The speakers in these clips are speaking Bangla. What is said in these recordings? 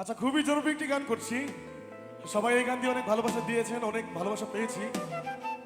আচ্ছা খুবই জরুরি একটি গান করছি। সবাই এই গান দিয়ে অনেক ভালোবাসা দিয়েছেন, অনেক ভালোবাসা পেয়েছি।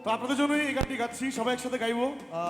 তো আপনাদের জন্যই এই গানটি গাচ্ছি, সবাই একসাথে গাইবো।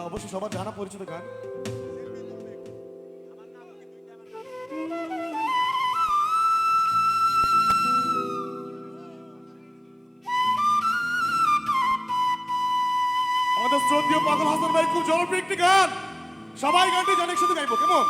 অবশ্যই সবার জানা পরিচিত গান। আমাদের শ্রদ্ধীয় পাগল হাসান ভাই, খুব জনপ্রিয় একটি গান। সবাই গানটি জানে, একসাথে গাইবো, কেমন?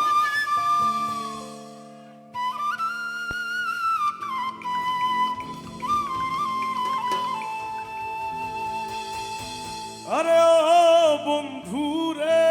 ও বন্ধু রে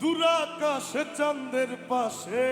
দুরাকাশে চাঁদের পাশে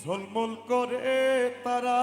ঝলমল করে তারা।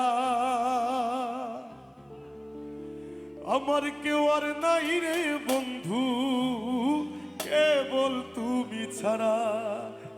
আমার কেউ আর নাই রে বন্ধু, কেবল তুমি ছাড়া।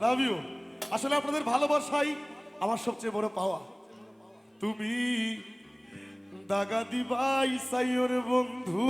লাভ ইউ আসলে আপনাদের ভালোবাসাই আমার সবচেয়ে বড় পাওয়া। তুমি দাগা দিবাই সাইও বন্ধু,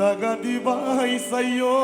দাগা দিবাই সাইও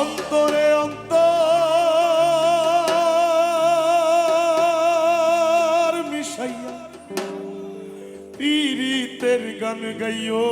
অন্তরে অন্তর মিশাইয়া পীড়িতের গান গাইও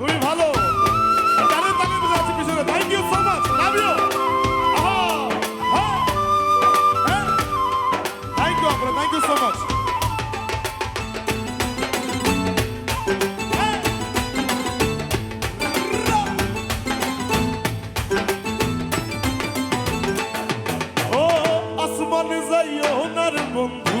যাইও না রে বন্ধু,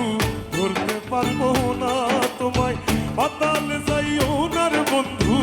ধরতে পারব না তোমায়। পাতালে যাইও না রে বন্ধু,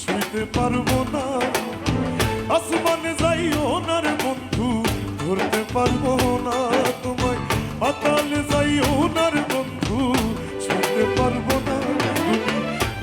ছুঁইতে পারব না। আসমানে যাইও না রে বন্ধু, ধরতে পারব না তোমায়। পাতালে যাইও না রে বন্ধু, ছুঁইতে পারব না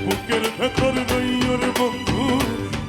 বুকের ভেতর রইও রে বন্ধু,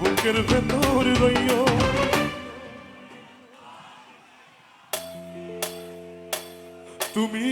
বুকের ভেতর রইও তুমি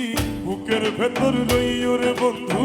বুকের ভেতর লইও রে বন্ধু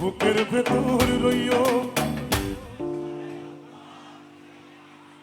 বুকের ভেতর লইও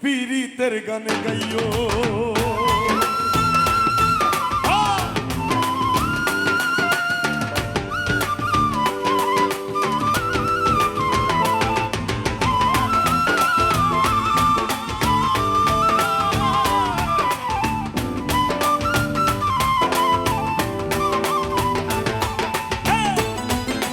পীড়িতের গানে গাইও।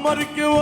আমার কেউ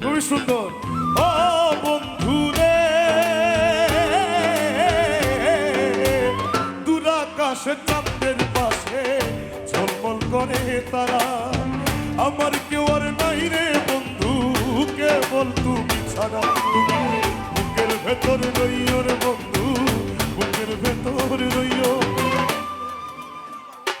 খুবই সুন্দর। ও বন্ধু রে, দুরাকাশে চাঁদের পাশে ঝলমল করে তারা। আমার কেউ আর নাই রে বন্ধু, কেবল তুমি ছাড়া। বুকের ভেতর রইও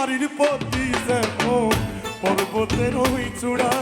নারীর যেমন পর্ব পর্বতের ওই চূড়া।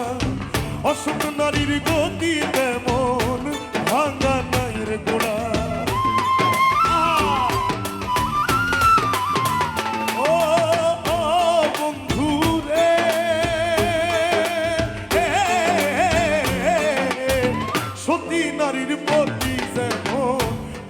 অসুখ নারীর গতি তেমন ভাঙা নাইর গোড়া।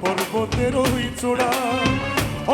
পর্বতের ওই চূড়া।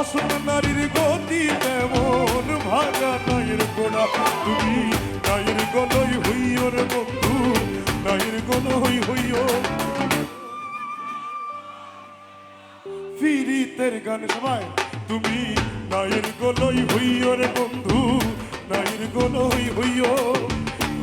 অসুখ নারীর গতি গোড়া তুমি নাইর গলই হইও রে বন্ধু নাইর গলই হইও ফিরিতের গান সবাই তুমি নাইর গলই হইও রে বন্ধু। নাইর গলই হইও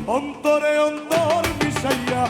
অন্তরে অন্তর মিশাইয়া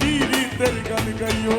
ফিরিতের গান গাইও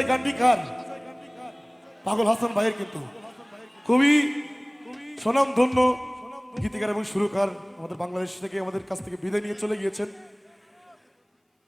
এই গানটি কার পাগল হাসান ভাইয়ের কিন্তু খুবই সুনাম ধন্য গীতিকার এবং সুরকার আমাদের বাংলাদেশ থেকে, আমাদের কাছ থেকে বিদায় নিয়ে চলে গিয়েছেন।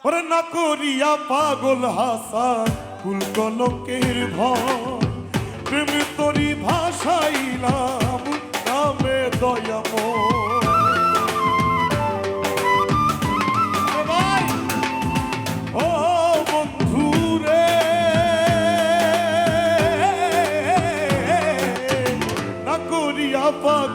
ওরে না করিয়া পাগল হাসান, ফুল কলঙ্কের ভয় প্রেম তরি ভাসাইলাম নামে দয়াময়।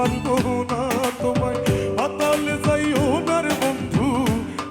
পারব না তোমায়। পাতালে যাইও না রে বন্ধু,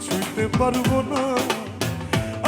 ছুঁইতে পারব না।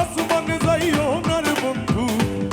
আসমানে যাইও না রে বন্ধু,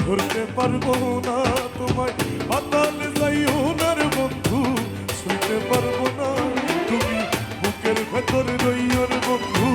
ধরতে পারব না তোমায়। পাতালে যাইও না রে বন্ধু, ছুঁইতে পারব না। তুমি বুকের ভেতর রইও রে বন্ধু,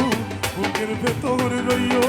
বুকের ভেতর রইও।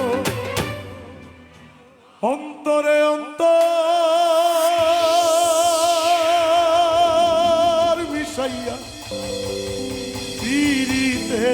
অন্তরে অন্তর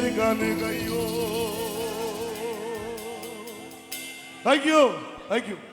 পীড়িতের গান গাইও থ্যাংক ইউ থ্যাংক ইউ